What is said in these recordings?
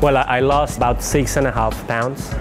Well, I lost about six and a half pounds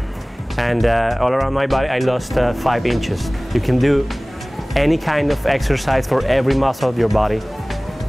and uh, all around my body I lost uh, five inches. You can do any kind of exercise for every muscle of your body.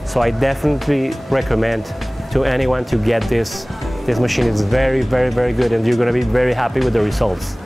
So I definitely recommend to anyone to get this. This machine is very, very, very good and you're gonna be very happy with the results.